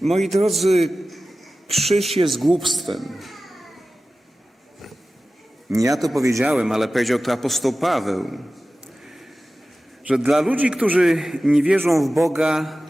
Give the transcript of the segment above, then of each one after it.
Moi drodzy, krzyż jest głupstwem. Nie ja to powiedziałem, ale powiedział to apostoł Paweł, że dla ludzi, którzy nie wierzą w Boga,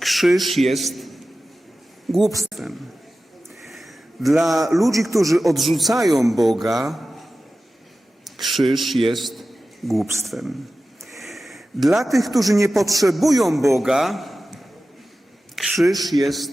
krzyż jest głupstwem. Dla ludzi, którzy odrzucają Boga, krzyż jest głupstwem. Dla tych, którzy nie potrzebują Boga, krzyż jest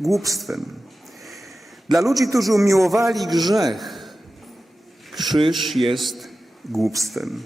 głupstwem. Dla ludzi, którzy umiłowali grzech, krzyż jest głupstwem.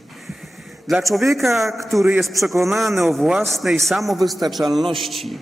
Dla człowieka, który jest przekonany o własnej samowystarczalności,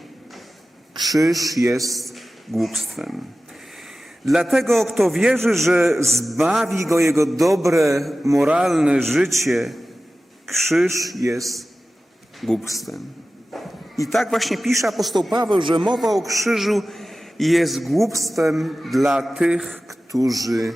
krzyż jest głupstwem. Dla tego, kto wierzy, że zbawi go jego dobre, moralne życie, krzyż jest głupstwem. I tak właśnie pisze apostoł Paweł, że mowa o krzyżu jest głupstwem dla tych, którzy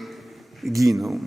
giną.